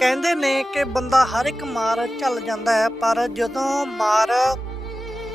ਕਹਿੰਦੇ ਨੇ ਕਿ ਬੰਦਾ ਹਰ ਇੱਕ ਮਾਰ ਝੱਲ ਜਾਂਦਾ ਹੈ, ਪਰ ਜਦੋਂ ਮਾਰ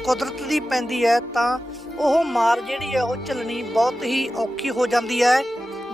ਕੁਦਰਤ ਦੀ ਪੈਂਦੀ ਹੈ ਤਾਂ ਉਹ ਮਾਰ ਜਿਹੜੀ ਹੈ ਉਹ ਝੱਲਣੀ ਬਹੁਤ ਹੀ ਔਖੀ ਹੋ ਜਾਂਦੀ ਹੈ।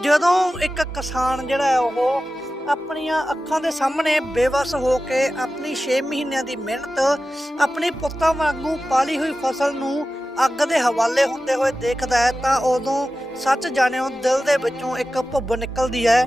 ਜਦੋਂ ਇੱਕ ਕਿਸਾਨ ਜਿਹੜਾ ਹੈ ਉਹ ਆਪਣੀਆਂ ਅੱਖਾਂ ਦੇ ਸਾਹਮਣੇ ਬੇਵਸ ਹੋ ਕੇ ਆਪਣੀ 6 ਮਹੀਨਿਆਂ ਦੀ ਮਿਹਨਤ ਆਪਣੇ ਪੁੱਤਾਂ ਵਾਂਗੂ ਪਾਲੀ ਹੋਈ ਫਸਲ ਨੂੰ ਅੱਗ ਦੇ ਹਵਾਲੇ ਹੁੰਦੇ ਹੋਏ ਦੇਖਦਾ ਹੈ ਤਾਂ ਉਦੋਂ ਸੱਚ ਜਾਣਿਓ ਦਿਲ ਦੇ ਵਿੱਚੋਂ ਇੱਕ ਭੁੱਬ ਨਿਕਲਦੀ ਹੈ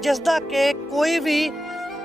ਜਿਸ ਦਾ ਕਿ ਕੋਈ ਵੀ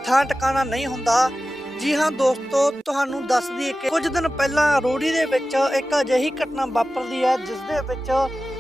ਥਾਂ ਟਿਕਾਣਾ ਨਹੀਂ ਹੁੰਦਾ। ਜੀ ਹਾਂ ਦੋਸਤੋ, ਤੁਹਾਨੂੰ ਦੱਸ ਦਈਏ ਕਿ ਕੁਝ ਦਿਨ ਪਹਿਲਾਂ ਰੋੜੀ ਦੇ ਵਿੱਚ ਇੱਕ ਅਜਿਹੀ ਘਟਨਾ ਵਾਪਰਦੀ ਹੈ, ਜਿਸ ਦੇ ਵਿੱਚ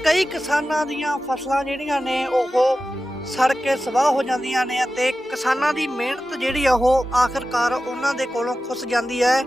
ਕਈ ਕਿਸਾਨਾਂ ਦੀਆਂ ਫਸਲਾਂ ਜਿਹੜੀਆਂ ਨੇ, ਉਹ ਸੜ ਕੇ ਸਵਾਹ ਹੋ ਜਾਂਦੀਆਂ ਨੇ ਅਤੇ ਕਿਸਾਨਾਂ ਦੀ ਮਿਹਨਤ ਜਿਹੜੀ ਆ, ਉਹ ਆਖਰਕਾਰ ਉਹਨਾਂ ਦੇ ਕੋਲੋਂ ਖੁੱਸ ਜਾਂਦੀ ਹੈ।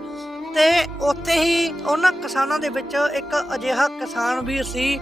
ਤੇ ਉੱਥੇ ਹੀ ਉਹਨਾਂ ਕਿਸਾਨਾਂ ਦੇ ਵਿੱਚ ਇੱਕ ਅਜਿਹਾ ਕਿਸਾਨ ਵੀ ਸੀ,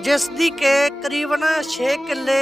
ਜਿਸ ਦੀ ਕਿ ਕਰੀਬਨ 6 ਕਿੱਲੇ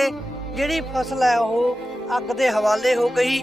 ਜਿਹੜੀ ਫਸਲ ਹੈ, ਉਹ ਅੱਗ ਦੇ ਹਵਾਲੇ ਹੋ ਗਈ।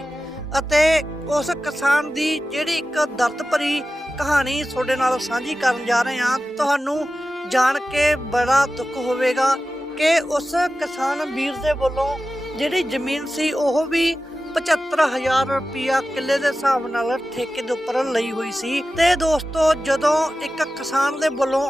ਅਤੇ ਉਸ ਕਿਸਾਨ ਦੀ ਜਿਹੜੀ ਇੱਕ ਦਰਦ ਭਰੀ ਕਹਾਣੀ ਤੁਹਾਡੇ ਨਾਲ ਸਾਂਝੀ ਕਰਨ ਜਾ ਰਹੇ ਹਾਂ, ਤੁਹਾਨੂੰ ਜਾਣ ਕੇ ਬੜਾ ਦੁੱਖ ਹੋਵੇਗਾ ਕਿ ਉਸ ਕਿਸਾਨ ਵੀਰ ਦੇ ਵੱਲੋਂ ਜਿਹੜੀ ਜ਼ਮੀਨ ਸੀ, ਉਹ ਵੀ 75000 ਰੁਪਿਆ ਕਿੱਲੇ ਦੇ ਹਿਸਾਬ ਨਾਲ ਠੇਕੇ ਦੇ ਉੱਪਰ ਲਈ ਹੋਈ ਸੀ। ਤੇ ਦੋਸਤੋ, ਜਦੋਂ ਇੱਕ ਕਿਸਾਨ ਦੇ ਵੱਲੋਂ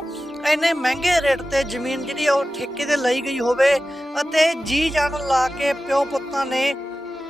ਇੰਨੇ ਮਹਿੰਗੇ ਰੇਟ ਤੇ ਜ਼ਮੀਨ ਜਿਹੜੀ ਆ, ਉਹ ਠੇਕੇ ਤੇ ਲਈ ਗਈ ਹੋਵੇ ਅਤੇ ਜੀ ਜਾਨ ਲਾ ਕੇ ਪਿਓ ਪੁੱਤਾਂ ਨੇ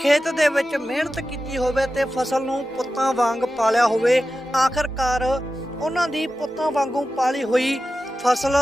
ਖੇਤ ਦੇ ਵਿੱਚ ਮਿਹਨਤ ਕੀਤੀ ਹੋਵੇ ਤੇ ਫਸਲ ਨੂੰ ਪੁੱਤਾਂ ਵਾਂਗ ਪਾਲਿਆ ਹੋਵੇ, ਆਖਰਕਾਰ ਉਹਨਾਂ ਦੀ ਪੁੱਤਾਂ ਵਾਂਗੂ ਪਾਲੀ ਹੋਈ ਫਸਲ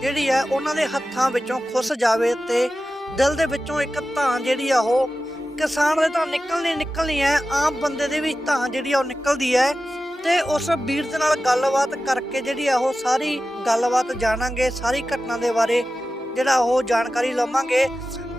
ਜਿਹੜੀ ਹੈ ਉਹਨਾਂ ਦੇ ਹੱਥਾਂ ਵਿੱਚੋਂ ਖੁੱਸ ਜਾਵੇ ਤੇ ਦਿਲ ਦੇ ਵਿੱਚੋਂ ਇੱਕ ਧਾਂ ਜਿਹੜੀ ਆ ਉਹ ਕਿਸਾਨ ਦੇ ਤਾਂ ਨਿਕਲਣੀ ਨਿਕਲਣੀ ਹੈ, ਆਮ ਬੰਦੇ ਦੇ ਵੀ ਧਾਂ ਜਿਹੜੀ ਆ ਉਹ ਨਿਕਲਦੀ ਹੈ ਤੇ ਉਸ ਵੀਰ ਦੇ ਨਾਲ ਗੱਲਬਾਤ ਕਰਕੇ ਜਿਹੜੀ ਆ ਉਹ ਸਾਰੀ ਗੱਲਬਾਤ ਜਾਣਾਂਗੇ, ਸਾਰੀ ਘਟਨਾ ਦੇ ਬਾਰੇ ਜਿਹੜਾ ਉਹ ਜਾਣਕਾਰੀ ਲਵਾਂਗੇ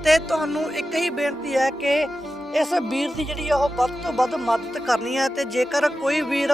ਤੇ ਤੁਹਾਨੂੰ ਇੱਕ ਹੀ ਬੇਨਤੀ ਹੈ ਕਿ ਇਸ ਵੀਰ ਦੀ ਜਿਹੜੀ ਆ ਉਹ ਵੱਧ ਤੋਂ ਵੱਧ ਮਦਦ ਕਰਨੀ ਹੈ ਤੇ ਜੇਕਰ ਕੋਈ ਵੀਰ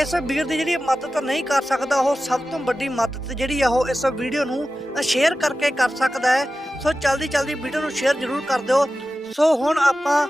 ਇਸ ਵੀਰ ਦੀ ਜਿਹੜੀ ਮਦਦ ਨਹੀਂ ਕਰ ਸਕਦਾ ਉਹ ਸਭ ਤੋਂ ਵੱਡੀ ਮਦਦ ਜਿਹੜੀ ਆ ਉਹ ਇਸ ਵੀਡੀਓ ਨੂੰ ਸ਼ੇਅਰ ਕਰਕੇ ਕਰ ਸਕਦਾ ਹੈ। ਸੋ ਜਲਦੀ ਜਲਦੀ ਵੀਡੀਓ ਨੂੰ ਸ਼ੇਅਰ ਜ਼ਰੂਰ ਕਰ ਦਿਓ। ਸੋ ਹੁਣ ਆਪਾਂ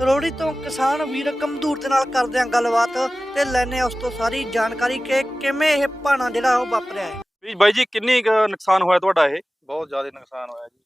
ਰੋੜੀ ਤੋਂ ਕਿਸਾਨ ਵੀਰ ਕਮਦੂਰ ਦੇ ਨਾਲ ਕਰਦੇ ਹਾਂ ਗੱਲਬਾਤ ਤੇ ਲੈਣੇ ਉਸ ਤੋਂ ਸਾਰੀ ਜਾਣਕਾਰੀ ਕਿ ਕਿਵੇਂ ਇਹ ਭਾਣਾ ਜਿਹੜਾ ਉਹ ਵਾਪਰਿਆ ਹੈ। ਵੀ ਬਾਈ ਜੀ ਕਿੰਨੀ ਕੁ ਨੁਕਸਾਨ ਹੋਇਆ ਤੁਹਾਡਾ ਇਹ? ਬਹੁਤ ਜ਼ਿਆਦਾ ਨੁਕਸਾਨ ਹੋਇਆ ਜੀ।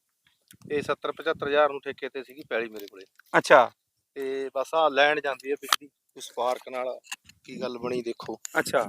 ਇਹ 70 75000 ਨੂੰ ਠੇਕੇ ਤੇ ਸੀਗੀ ਪੈਲੀ ਮੇਰੇ ਕੋਲੇ। ਅੱਛਾ। ਤੇ ਬਸ ਆ ਲੈਣ ਜਾਂਦੀ ਹੈ ਬਿਜਲੀ ਉਸ ਪਾਰਕ ਨਾਲ ਕੀ ਗੱਲ ਬਣੀ ਦੇਖੋ। ਅੱਛਾ।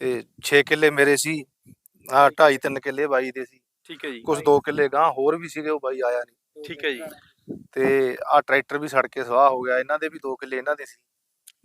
ਤੇ 6 ਕਿੱਲੇ ਮੇਰੇ ਸੀ ਆ 2.5 3 ਕਿੱਲੇ ਬਾਈ ਦੇ ਸੀ। ਠੀਕ ਹੈ ਜੀ। ਕੁਝ 2 ਕਿੱਲੇ ਗਾਂ ਹੋਰ ਵੀ ਸੀਗੇ ਉਹ ਬਾਈ ਆਇਆ ਨਹੀਂ ਠੀਕ ਹੈ ਜੀ। ਤੇ ਆ ਟਰੈਕਟਰ ਵੀ ਸੜ ਕੇ ਸਵਾਹ ਹੋ ਗਿਆ ਇਹਨਾਂ ਦੇ ਵੀ 2 ਕਿੱਲੇ ਇਹਨਾਂ ਦੇ ਸੀ।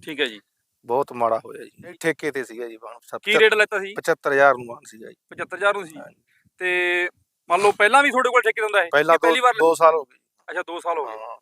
ਠੀਕ ਹੈ ਜੀ। ਬਹੁਤ ਮਾੜਾ ਹੋਇਆ ਜੀ। ਠੇਕੇ ਤੇ ਸੀਗਾ ਜੀ ਬਾਣ ਕੀ ਰੇਟ ਲੈਤਾ ਸੀ? 75000 ਨੂੰ ਮਾਨ ਸੀਗਾ ਜੀ। 75000 ਨੂੰ ਸੀ। ਤੇ ਮੰਨ ਲਓ ਪਹਿਲਾਂ ਵੀ ਤੁਹਾਡੇ ਕੋਲ ਠੇਕੇ ਦਿੰਦਾ ਹੈ ਪਹਿਲਾਂ ਵਾਰ 2 ਸਾਲ ਹੋ ਗਏ। ਅੱਛਾ 2 ਸਾਲ ਹੋ ਗਏ।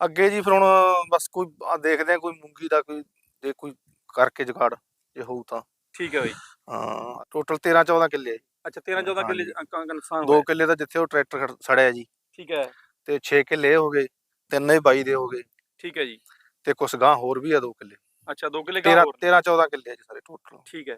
ਅੱਗੇ ਜੀ ਫਿਰ ਹੁਣ ਬਸ ਕੋਈ ਆ ਦੇਖਦੇ ਆ ਕੋਈ ਮੂੰਗੀ ਦਾ ਕੋਈ ਜੇ ਕੋਈ ਕਰਕੇ ਜੁਗਾੜ ਜੇ ਹੋਊ ਤਾਂ। ਠੀਕ ਹੈ ਬਾਈ। ਹਾਂ ਟੋਟਲ 13 14 ਕਿੱਲੇ ਅੱਛਾ 13 14 ਕਿੱਲੇ ਨੁਕਸਾਨ ਦੋ ਹੋਇਆ। ਕਿੱਲੇ ਤਾਂ ਜਿੱਥੇ ਉਹ ਟਰੈਕਟਰ ਸੜਿਆ ਜੀ। ਠੀਕ ਹੈ। ਤੇ 6 ਕਿੱਲੇ ਇਹ ਹੋ ਗਏ ਤਿੰਨ ਹੀ ਬਾਈ ਦੇ ਹੋ ਗਏ। ਠੀਕ ਹੈ ਜੀ। ਤੇ ਕੁਛ ਗਾਂ ਹੋਰ ਵੀ ਆ ਦੋ ਕਿੱਲੇ। ਅੱਛਾ 2 ਕਿੱਲੇ 13 ਗਾਂ ਹੋਰ ਨੇ। 13 14 ਕਿੱਲੇ ਜੀ ਸਾਰੇ ਟੋਟਲ। ਠੀਕ ਹੈ।